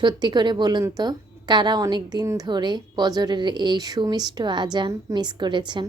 সত্যি করে বলুন তো, কারা অনেক দিন ধরে ফজরের এই সুমিষ্ট আজান মিস করেছেন?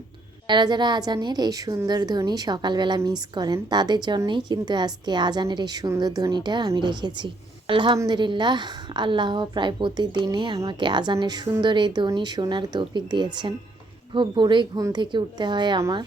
যারা যারা আজানের এই সুন্দর ধ্বনি সকালবেলা মিস করেন, তাদের জন্যই কিন্তু আজকে আজানের এই সুন্দর ধ্বনিটা আমি রেখেছি। আলহামদুলিল্লাহ, আল্লাহ প্রায় প্রতিদিনে আমাকে আজানের সুন্দর এই ধ্বনি শোনার তৌফিক দিয়েছেন। খুব ভোরেই ঘুম থেকে উঠতে হয় আমার,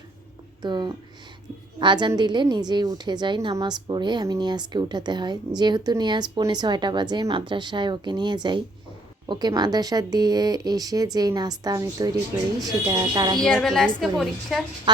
তো আজান দিলে নিজেই উঠে যাই নামাজ পড়ে আমি নিয়াজকে উঠাতে হয়। যেহেতু নিয়াজ পৌনে ছয়টা বাজে মাদ্রাসায় ওকে নিয়ে যাই। ওকে মাদ্রাসায় দিয়ে এসে যেই নাস্তা আমি তৈরি করি সেটা তারা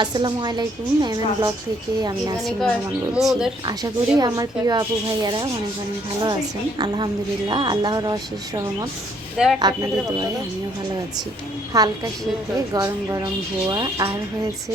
আসসালামু আলাইকুম এমএন ব্লগ থেকে আমি নাসিম রহমান বলছি। আশা করি আমার প্রিয় আপু ভাইয়ারা অনেক অনেক ভালো আছেন। আলহামদুলিল্লাহ আল্লাহর অশেষ রহমত। একটা আপনাদের দোয়ায় আমিও ভালো আছি। হালকা শীতে গরম গরম ভুয়া আর হয়েছে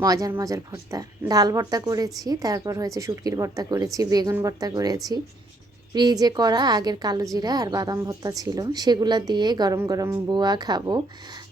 মজার মজার ভর্তা। ডাল ভর্তা করেছি, তারপর হয়েছে শুটকির ভর্তা করেছি, বেগুন ভর্তা করেছি। ফ্রিজে করা আগের কালো জিরা আর বাদাম ভর্তা ছিল, সেগুলো দিয়ে গরম গরম বুয়া খাব।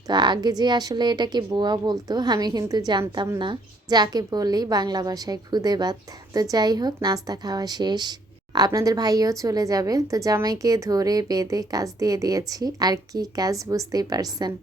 তো আগে যে আসলে এটাকে বুয়া বলতো, আমি কিন্তু জানতাম না। যাকে বলি বাংলা ভাষায় খুদে ভাত। তো যাই হোক, নাস্তা খাওয়া শেষ। আপনাদের ভাইও চলে যাবে। তো জামাইকে ধরে বেঁধে কাজ দিয়ে দিয়েছি। আর কি কাজ বুঝতেই পারছেন।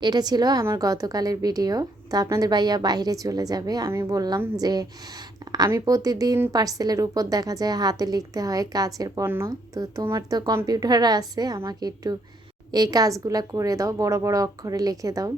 এটা ছিল আমার গতকালের ভিডিও। তো আপনাদের ভাইয়া বাইরে চলে যাবে। আমি বললাম যে, আমি প্রতিদিন পার্সেলের উপর দেখা যায় হাতে লিখতে হয় কাজের পণ্য। তো তোমার তো কম্পিউটার আছে, আমাকে একটু এই কাজগুলা করে দাও, বড় বড় অক্ষরে লিখে দাও।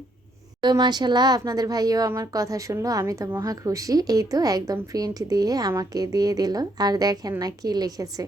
তো মাশাল্লাহ আপনাদের ভাইও আমার কথা শুনলো, আমি তো মহা খুশি। এই তো একদম প্রিন্ট দিয়ে আমাকে দিয়ে দিল, আর দেখেন না কি লিখেছে।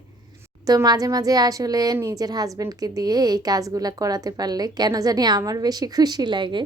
তো মাঝে মাঝে আসলে নিজের হাজব্যান্ডকে দিয়ে এই কাজগুলো করাতে পারলে কেন জানি আমার বেশি খুশি লাগে।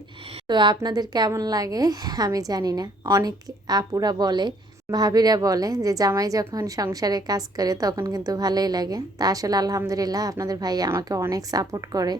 তো আপনাদের কেমন লাগে? আমি জানি না। অনেক আপুরা বলে, ভাবিরা বলে যে জামাই যখন সংসারে কাজ করে তখন কিন্তু ভালোই লাগে। তা আসলে আলহামদুলিল্লাহ আপনাদের ভাই আমাকে অনেক সাপোর্ট করে।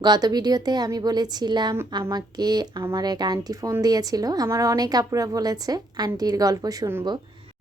গত ভিডিওতে আমি বলেছিলাম, আমাকে আমার এক আন্টি ফোন দিয়েছিল। আমার অনেক আপুরা বলেছে আন্টির গল্প শুনব।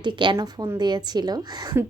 আন্টি কেন ফোন দিয়েছিল?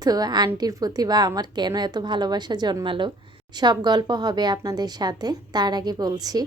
তো আন্টির প্রতি বা আমার কেন এত ভালোবাসা জন্মালো? সব গল্প হবে আপনাদের সাথে, তার আগে বলছি।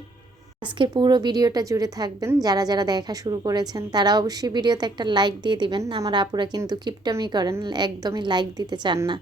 আজকের পুরো ভিডিওটা জুড়ে থাকবেন। যারা যারা দেখা শুরু করেছেন, তারা অবশ্যই ভিডিওতে একটা লাইক দিয়ে দিবেন। আমার আপুরা কিন্তু কিপটামি করেন, একদমই লাইক দিতে চান না।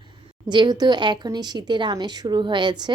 যেহেতু এখনই শীতের আমেজ শুরু হয়েছে,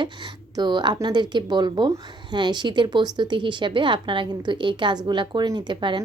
তো আপনাদেরকে বলব হ্যাঁ শীতের প্রস্তুতি হিসাবে আপনারা কিন্তু এই কাজগুলো করে নিতে পারেন।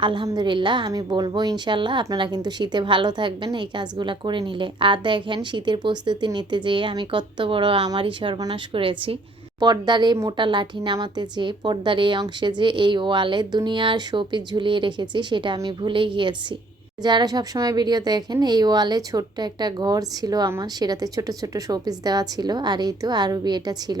আলহামদুলিল্লাহ, আমি বলব ইনশাল্লাহ আপনারা কিন্তু শীতে ভালো থাকবেন এই কাজগুলো করে নিলে। আর দেখেন, শীতের প্রস্তুতি নিতে যেয়ে আমি কত বড় আমারই সর্বনাশ করেছি। পর্দারে মোটা লাঠি নামাতে যে, পর্দার এই অংশে যে, এই ওয়ালে দুনিয়ার শোপিস ঝুলিয়ে রেখেছি, সেটা আমি ভুলেই গিয়েছি। যারা সবসময় ভিডিও দেখেন, এই ওয়ালে ছোট্ট একটা ঘর ছিল আমার, সেটাতে ছোট ছোট শোপিস দেওয়া ছিল, আর এই তো আরও বিয়েটা ছিল।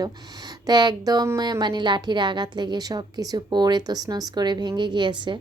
তো একদম মানে লাঠির আঘাত লেগে সব কিছু পড়ে, তছনছ করে ভেঙে গিয়েছে।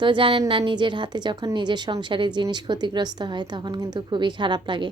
তো জানেন না, নিজের হাতে যখন নিজের সংসারের জিনিস ক্ষতিগ্রস্ত হয়, তখন কিন্তু খুবই খারাপ লাগে।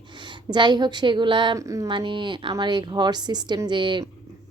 যাই হোক, সেগুলা মানে আমার এই ঘর সিস্টেম যে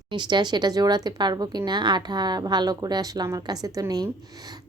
জিনিসটা, সেটা জোড়াতে পারব কি না, আঠা ভালো করে আসলে আমার কাছে তো নেই।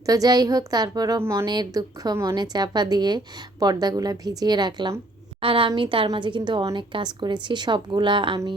তো যাই হোক, তারপরও মনের দুঃখ, মনে চাপা দিয়ে পর্দাগুলা ভিজিয়ে রাখলাম। আর আমি তার মাঝে কিন্তু অনেক কাজ করেছি, সবগুলা আমি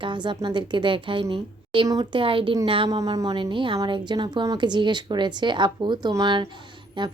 কাজ আপনাদেরকে দেখাইনি। এই মুহূর্তে আইডির নাম আমার মনে নেই। আমার একজন আপু আমাকে জিজ্ঞেস করেছে, আপু, তোমার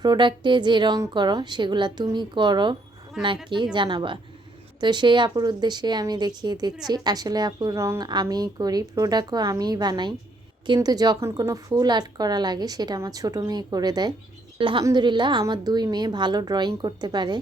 প্রোডাক্টে যে রং করো, সেগুলা তুমি করো নাকি জানাবা? তো সেই আপুর উদ্দেশ্যে আমি দেখিয়ে দিচ্ছি, আসলে আপুর রং আমিই করি প্রোডাক্টও আমিই বানাই। কিন্তু যখন কোনো ফুল আর্ট করা লাগে, সেটা আমার ছোট মেয়ে করে দেয়। আলহামদুলিল্লাহ, আমার দুই মেয়ে ভালো ড্রয়িং করতে পারে।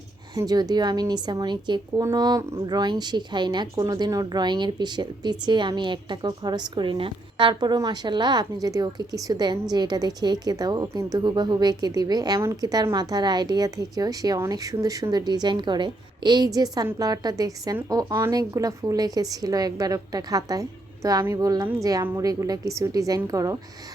যদিও আমি নিসামণিকে কোনো ড্রয়িং শিখাই না কোনো দিন ওর ড্রয়িংয়ের পিছে পিছে আমি এক টাকাও খরচ করি না। তারপরও মাসাল্লাহ আপনি যদি ওকে কিছু দেন যে এটা দেখে এঁকে দাও, ও কিন্তু হুবাহুব এঁকে দিবে। এমনকি তার মাথার আইডিয়া থেকেও সে অনেক সুন্দর সুন্দর ডিজাইন করে। এই যে সানফ্লাওয়ারটা দেখছেন, ও অনেকগুলা ফুল এঁকেছিল একবার একটা খাতায়। তো আমি বললাম যে, আম্মুর এগুলো কিছু ডিজাইন করো।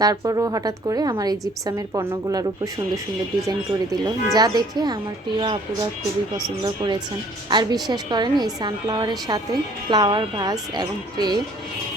তারপরও হঠাৎ করে আমার এই জিপসামের পণ্যগুলোর উপর সুন্দর সুন্দর ডিজাইন করে দিল। যা দেখে আমার প্রিয় আপুরা খুবই পছন্দ করেছেন। আর বিশ্বাস করেন, এই সানফ্লাওয়ারের সাথে ফ্লাওয়ার ভাস এবং ট্রে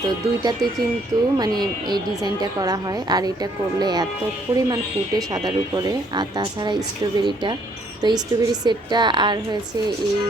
তো দুইটাতে কিন্তু মানে এই ডিজাইনটা করা হয়। আর এটা করলে এত পরিমাণ ফুটে সাদার উপরে। আর তাছাড়া স্ট্রবেরিটা তো স্ট্রবেরি সেটটা আর হয়েছে এই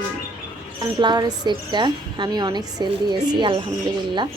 সানফ্লাওয়ারের সেটটা আমি অনেক সেল দিয়েছি, আলহামদুলিল্লাহ।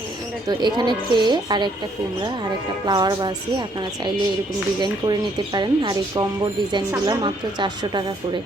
তো এখানে ট্রে আর একটা কুমড়া আর একটা ফ্লাওয়ার বাসি। আপনারা চাইলে এরকম ডিজাইন করে নিতে পারেন। আর এই কম্বো ডিজাইনগুলো মাত্র চারশো টাকা করে।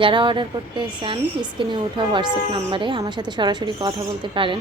যারা অর্ডার করতে চান, স্ক্রিনে ওঠা হোয়াটসঅ্যাপ নাম্বারে আমার সাথে সরাসরি কথা বলতে পারেন।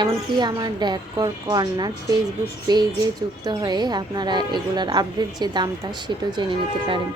এমনকি আমার ড্যাকর কর্নার ফেসবুক পেজে যুক্ত হয়ে আপনারা এগুলার আপডেট যে দামটা, সেটাও জেনে নিতে পারেন।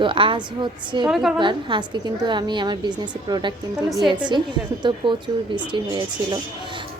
তো আজ হচ্ছে বুধবার। আজকে কিন্তু আমি আমার বিজনেসের প্রোডাক্ট কিনতে গিয়েছি তো প্রচুর বৃষ্টি হয়েছিল।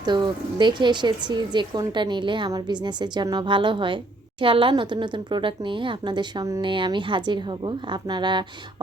তো দেখে এসেছি যে কোনটা নিলে আমার বিজনেসের জন্য ভালো হয়। ইনশাআল্লাহ নতুন নতুন প্রোডাক্ট নিয়ে আপনাদের সামনে আমি হাজির হব। আপনারা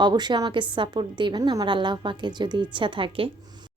অবশ্যই আমাকে সাপোর্ট দিবেন। আমার আল্লাহ পাকের যদি ইচ্ছা থাকে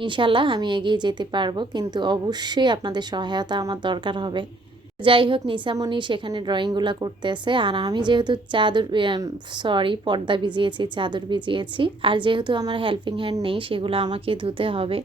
ইনশাআল্লাহ আমি এগিয়ে যেতে পারব। কিন্তু অবশ্যই আপনাদের সহায়তা আমার দরকার হবে। যাই হোক নিসামণি সেখানে ড্রয়িংগুলো করতেছে। আর আমি যেহেতু চাদর সরি পর্দা ভিজিয়েছি, চাদর ভিজিয়েছি। আর যেহেতু আমার হেল্পিং হ্যান্ড নেই, সেগুলো আমাকে ধুতে হবে।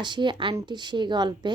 আসি আন্টির সেই গল্পে,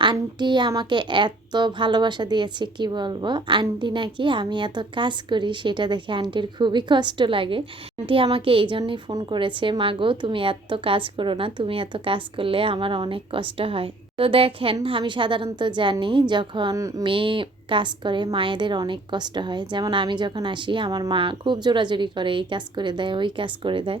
আন্টি, আমাকে এত ভালোবাসা দিয়েছে, কি বলব? আন্টি নাকি আমি এত কাজ করি, সেটা দেখে আন্টির খুবই কষ্ট লাগে। আন্টি আমাকে এই জন্যই ফোন করেছে মাগো তুমি এত কাজ করো না, তুমি এত কাজ করলে আমার অনেক কষ্ট হয়। তো দেখেন, আমি সাধারণত জানি যখন মেয়ে কাজ করে, মায়েদের অনেক কষ্ট হয়। যেমন আমি যখন আসি, আমার মা খুব জোরাজোরি করে, এই কাজ করে দেয়, ওই কাজ করে দেয়।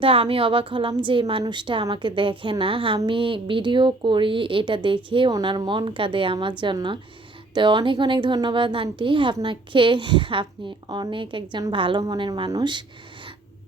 তো আমি অবাক হলাম যে এই মানুষটা আমাকে দেখে না। আমি ভিডিও করি এটা দেখে ওনার মন কাঁদে আমার জন্য। তো অনেক অনেক ধন্যবাদ, আন্টি। আপনাকে, আপনি অনেক একজন ভালো মনের মানুষ।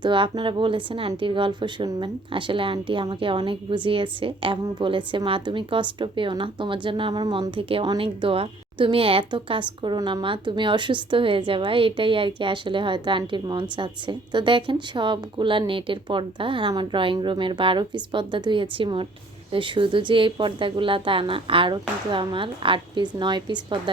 তো আপনারা বলেছেন আন্টির গল্প শুনবেন। আসলে আন্টি আমাকে অনেক বুঝিয়েছে এবং বলেছে, মা, তুমি কষ্ট পেও না। তোমার জন্য আমার মন থেকে অনেক দোয়া। তুমি এত কাজ করো না, মা। তুমি অসুস্থ হয়ে যাবা। এটাই আর কি আসলে হয়তো আন্টির মন চাচ্ছে। তো দেখেন, সবগুলা নেটের পর্দা আর আমার ড্রয়িং রুমের বারো পিস পর্দা ধুয়েছি মোট। তো শুধু যে এই পর্দাগুলা তা না, আরও কিন্তু আমার আট পিস, নয় পিস পর্দা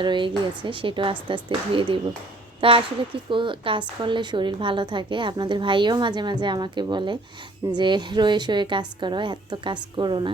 রয়ে গিয়েছে। সেটাও আস্তে আস্তে ধুয়ে দিব। তো আসলে কি কাজ করলে শরীর ভালো থাকে? আপনাদের ভাইও মাঝে মাঝে আমাকে বলে যে, রয়ে শয়ে কাজ করো, এত কাজ করো না।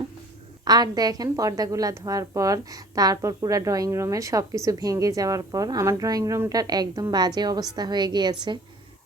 আর দেখেন পর্দাগুলা ধোয়ার পর, তারপর পুরো ড্রয়িং রুমের সব কিছু ভেঙে যাওয়ার পর, আমার ড্রয়িং রুমটার একদম বাজে অবস্থা হয়ে গিয়েছে।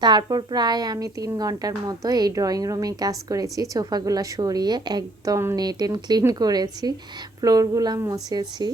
তারপর প্রায় আমি তিন ঘণ্টার মতো এই ড্রয়িং রুমে কাজ করেছি, সোফাগুলো সরিয়ে একদম নেট অ্যান্ড ক্লিন করেছি ফ্লোরগুলো মুছেছি।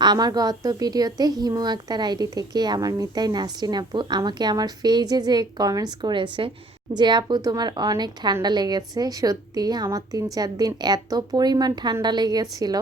আমার গত ভিডিওতে হিমু আক্তার আইডি থেকে আমার মিতাই নাসরিন আপু আমাকে আমার ফেজে যে কমেন্টস করেছে যে, আপু, তোমার অনেক ঠান্ডা লেগেছে। সত্যি, আমার তিন চার দিন এত পরিমাণ ঠান্ডা লেগেছিল।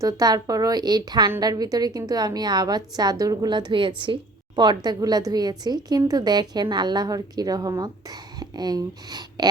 তো তারপরও এই ঠান্ডার ভিতরে কিন্তু আমি আবার চাদরগুলা ধুয়েছি, পর্দাগুলা ধুয়েছি। কিন্তু দেখেন, আল্লাহর কি রহমত।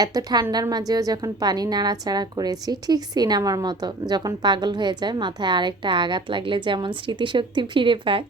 এত ঠান্ডার মাঝেও যখন পানি নাড়াচাড়া করেছি, ঠিক সিনেমার মতো। যখন পাগল হয়ে যায়, মাথায় আরেকটা আঘাত লাগলে যেমন স্মৃতিশক্তি ফিরে পায়,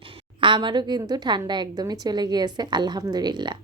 আমারও কিন্তু ঠান্ডা একদমই চলে গিয়েছে, আলহামদুলিল্লাহ।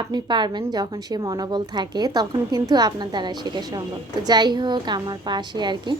আপনি পারবেন যখন সে মনোবল থাকে, তখন কিন্তু আপনার দ্বারা সেটা সম্ভব। তো যাই হোক, আমার পাশে আর কি,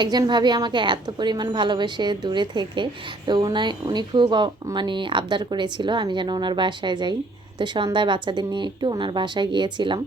একজন ভাবি আমাকে এত পরিমাণ ভালোবেসে দূরে থেকে, তো উনি উনি খুব মানে আবদার করেছিল, আমি যেন ওনার বাসায় যাই। তো সন্ধ্যায় বাচ্চাদের নিয়ে একটু ওনার বাসায় গিয়েছিলাম।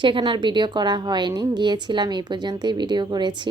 সেখানে আর ভিডিও করা হয়নি। গিয়েছিলাম, এই পর্যন্তই ভিডিও করেছি।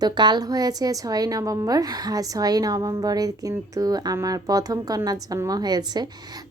তো কাল হয়েছে ছয়ই নভেম্বর। আর ছয়ই নভেম্বরে কিন্তু আমার প্রথম কন্যার জন্ম হয়েছে।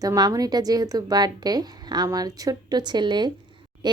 তো মামুনিটা যেহেতু বার্থডে আমার ছোট্ট ছেলে,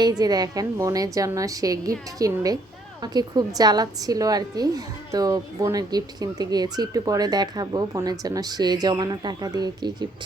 এই যে দেখেন, বোনের জন্য সে গিফট কিনবে। আমাকে খুব জ্বালাচ্ছিল আর কি তো বোনের গিফট কিনতে গিয়েছি। একটু পরে দেখাবো বোনের জন্য সে জমানো টাকা দিয়ে কি গিফট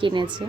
কিনেছে।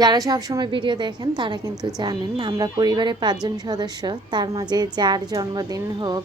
যারা সব সময় ভিডিও দেখেন, তারা কিন্তু জানেন আমরা পরিবারে পাঁচজন সদস্য, তার মাঝে যার জন্মদিন হোক,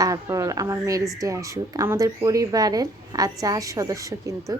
তারপর আমার ম্যারেজ ডে আসুক, আমাদের পরিবারের আর চার সদস্য কিন্তু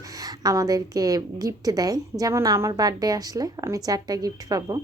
আমাদেরকে গিফট দেয়। যেমন আমার বার্থডে আসলে আমি চারটা গিফট পাবো।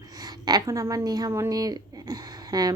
এখন আমার নিহামনির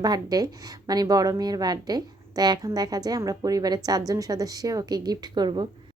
বার্থডে মানে বড় মেয়ের বার্থডে তো এখন দেখা যায় আমরা পরিবারের চারজন সদস্য ওকে গিফট করব।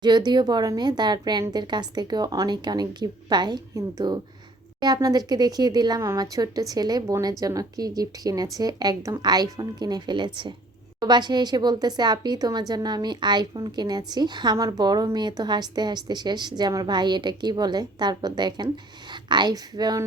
যদিও বড় মেয়ে, তার ফ্রেন্ডদের কাছ থেকেও অনেক অনেক গিফট পায়, কিন্তু আপনাদেরকে দেখিয়ে দিলাম আমার ছোট্ট ছেলে বোনের জন্য কি গিফট কিনেছে, একদম আইফোন কিনে ফেলেছে। তো বাসায় এসে বলতেছে, আপি, তোমার জন্য আমি আইফোন কিনেছি। আমার বড় মেয়ে তো হাসতে হাসতে শেষ যে আমার ভাই এটা কি বলে, তারপর দেখেন iPhone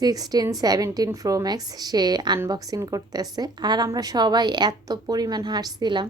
sixteen seventeen pro max সে আনবক্সিং করতেছে। আর আমরা সবাই এত পরিমাণ হাসছিলাম।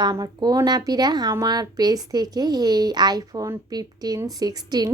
তো আমার কোন আপিরা আমার পেজ থেকে এই iPhone fifteen sixteen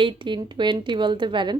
eighteen twenty বলতে পারেন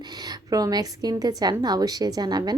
প্রো ম্যাক্স কিনতে চান, অবশ্যই জানাবেন।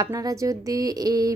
আপনারা যদি এই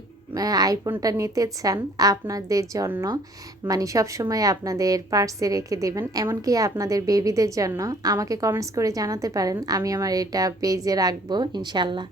আইফোনটা নিতে চান, আপনাদের জন্য মানে সব সময় আপনাদের পার্সে রেখে দেবেন, এমনকি আপনাদের বেবিদের জন্য, আমাকে কমেন্টস করে জানাতে পারেন, আমি আমার এটা পেজে রাখব ইনশাল্লাহ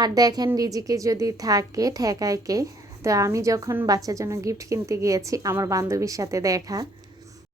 আর দেখেন, রিজিকে যদি থাকে ঠেকায় কে তো আমি যখন বাচ্চার জন্য গিফট কিনতে গিয়েছি, আমার বান্ধবীর সাথে দেখা।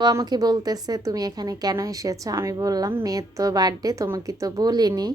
ও আমাকে বলতেছে, তুমি এখানে কেন এসেছ? আমি বললাম, মেয়ের তো বার্থডে তোমাকে তো বলিনি।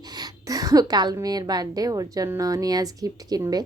তো কাল মেয়ের বার্থডে ওর জন্য নিয়াজ গিফট কিনবে।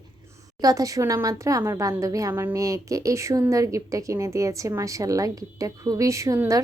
কথা শোনা মাত্র আমার বান্ধবী আমার মেয়েকে এই সুন্দর গিফটটা কিনে দিয়েছে মাসাল্লাহ গিফটটা খুবই সুন্দর।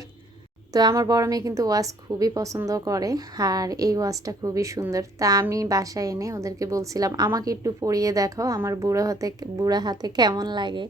তো আমার বড় মেয়ে কিন্তু ওয়াচ খুবই পছন্দ করে আর এই ওয়াচটা খুবই সুন্দর। তা আমি বাসায় এনে ওদেরকে বলছিলাম, আমাকে একটু পরিয়ে দেখো আমার বুড়ো হাতে, বুড়া হাতে কেমন লাগে?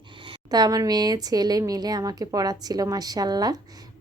তো আমার মেয়ে, ছেলে মিলে আমাকে পড়াচ্ছিল মার্শাল্লাহ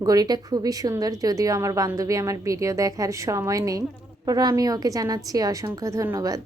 ঘড়িটা খুবই সুন্দর, যদিও আমার বান্ধবী আমার ভিডিও দেখার সময় নেই। পরও আমি ওকে জানাচ্ছি অসংখ্য ধন্যবাদ।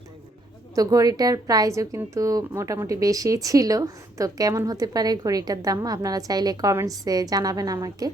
তো ঘড়িটার প্রাইসও কিন্তু মোটামুটি বেশি ছিল। তো কেমন হতে পারে ঘড়িটার দাম আপনারা চাইলে কমেন্টসে জানাবেন আমাকে।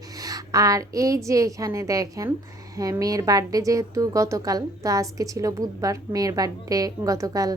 আর এই যে এখানে দেখেন হ্যাঁ মেয়ের বার্থডে যেহেতু গতকাল, তো আজকে ছিল বুধবার, মেয়ের বার্থডে গতকাল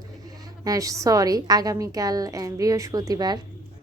সরি আগামীকাল বৃহস্পতিবার।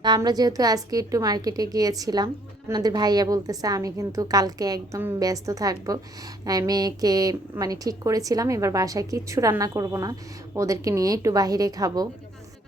তো আমরা যেহেতু আজকে একটু মার্কেটে গিয়েছিলাম আপনাদের ভাইয়া বলতেছে, আমি কিন্তু কালকে একদম ব্যস্ত থাকব। মেয়েকে মানে ঠিক করেছিলাম, এবার বাসায় কিচ্ছু রান্না করব না। ওদেরকে নিয়ে একটু বাইরে খাব।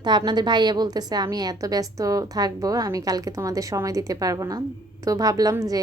তা আপনাদের ভাইয়া বলতেছে, আমি এত ব্যস্ত থাকব, আমি কালকে তোমাদের সময় দিতে পারব না। তো ভাবলাম যে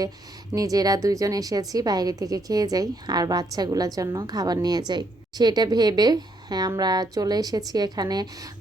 নিজেরা দুইজন এসেছি, বাইরে থেকে খেয়ে যাই, আর বাচ্চাগুলোর জন্য খাবার নিয়ে যাই। সেটা ভেবে হ্যাঁ আমরা চলে এসেছি এখানে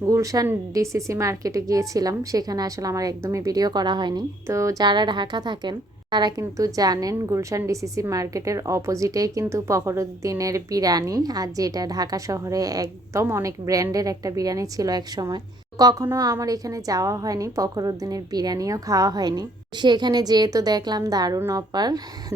গুলশান ডিসিসি মার্কেটে গিয়েছিলাম। সেখানে আসলে আমার একদমই ভিডিও করা হয়নি। তো যারা ঢাকা থাকেন, তারা কিন্তু জানেন গুলশান ডিসিসি মার্কেটের অপোজিটেই কিন্তু ফখরুদ্দিনের বিরিয়ানি আর যেটা ঢাকা শহরে একদম অনেক ব্র্যান্ডের একটা বিরিয়ানি ছিল এক সময় কখনো আমার এখানে যাওয়া হয়নি ফখরুদ্দিনের বিরিয়ানিও খাওয়া হয়নি। সেখানে যেহেতু দেখলাম দারুণ অফার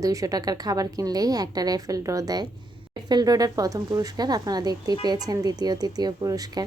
দুইশো টাকার খাবার কিনলেই একটা রেফেল ড্র দেয়। রেফেল রোডের প্রথম পুরস্কার আপনারা দেখতেই পেয়েছেন, দ্বিতীয়, তৃতীয় পুরস্কার।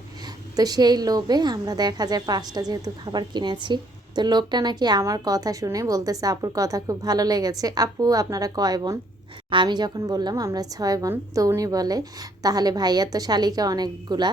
তো সেই লোভে আমরা দেখা যায় পাঁচটা যেহেতু খাবার কিনেছি, তো লোকটা নাকি আমার কথা শুনে বলতেছে, আপুর কথা খুব ভালো লেগেছে। আপু, আপনারা কয় বোন? আমি যখন বললাম, আমরা ছয় বোন। তো উনি বলে, তাহলে ভাইয়ার তো শালিকা অনেকগুলা।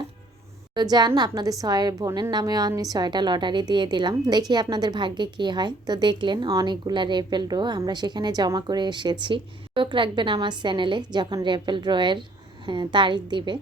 তো যান আপনাদের ছয় বোনের নামেও আমি ছয়টা লটারি দিয়ে দিলাম। দেখি আপনাদের ভাগ্যে কি হয়। তো দেখলেন অনেকগুলা রেপেল ড্র আমরা সেখানে জমা করে এসেছি। চোখ রাখবেন আমার চ্যানেলে যখন রেপেল ড্রয়ের হ্যাঁ, তারিখ দিবে।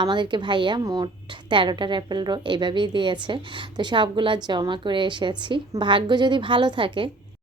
আমাদেরকে ভাইয়া মোট তেরোটা রেপেল ড্র এইভাবেই দিয়েছে। তো সবগুলা জমা করে এসেছি। ভাগ্য যদি ভালো থাকে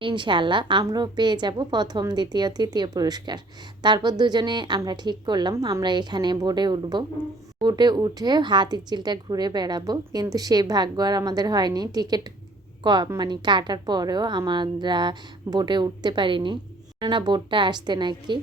ইনশাআল্লাহ আমরাও পেয়ে যাব প্রথম দ্বিতীয় তৃতীয় পুরস্কার। তারপর দুজনে আমরা ঠিক করলাম আমরা এখানে বোর্ডে উঠবো। বোটে উঠে হাতির চিলটা ঘুরে বেড়াবো। কিন্তু সেই ভাগ্য আর আমাদের হয়নি। টিকিট ক- মানে কাটার পরেও আমরা বোটে উঠতে পারিনি। কেননা বোটটা আসতে নাকি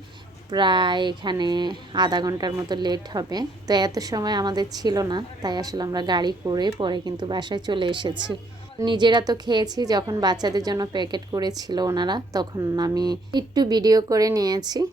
প্রায় এখানে আধা ঘণ্টার মতো লেট হবে। তো এত সময় আমাদের ছিল না, তাই আসলে আমরা গাড়ি করে পরে কিন্তু বাসায় চলে এসেছি। নিজেরা তো খেয়েছি, যখন বাচ্চাদের জন্য প্যাকেট করেছিল ওনারা, তখন আমি একটু ভিডিও করে নিয়েছি।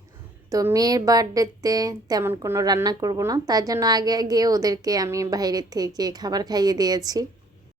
তো মেয়ের বার্থডেতে তেমন কোনো রান্না করব না। তার জন্য আগে আগে ওদেরকে আমি বাইরে থেকে খাবার খাইয়ে দিয়েছি।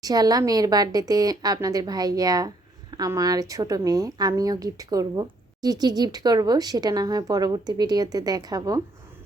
ইনশাল্লাহ মেয়ের বার্থডেতে আপনাদের ভাইয়া, আমার ছোট মেয়ে, আমিও গিফট করব। কি কি গিফট করব সেটা না হয় পরবর্তী ভিডিওতে দেখাবো।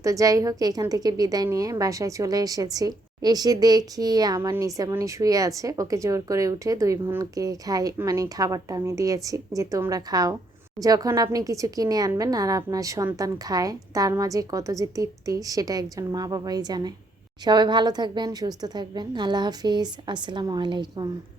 তো যাই হোক, এখান থেকে বিদায় নিয়ে বাসায় চলে এসেছি। এসে দেখি আমার নিসামণি শুয়ে আছে। ওকে জোর করে উঠে দুই বোনকে খাই মানে খাবারটা আমি দিয়েছি যে তোমরা খাও। যখন আপনি কিছু কিনে আনবেন আর আপনার সন্তান খায়, তার মাঝে কত যে তৃপ্তি সেটা একজন মা বাবাই জানে। সবাই ভালো থাকবেন, সুস্থ থাকবেন। আল্লাহ হাফিজ। আসসালামু আলাইকুম।